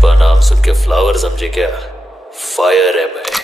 पुष्पा नाम सुन के फ्लावर समझे क्या? फायर है मैं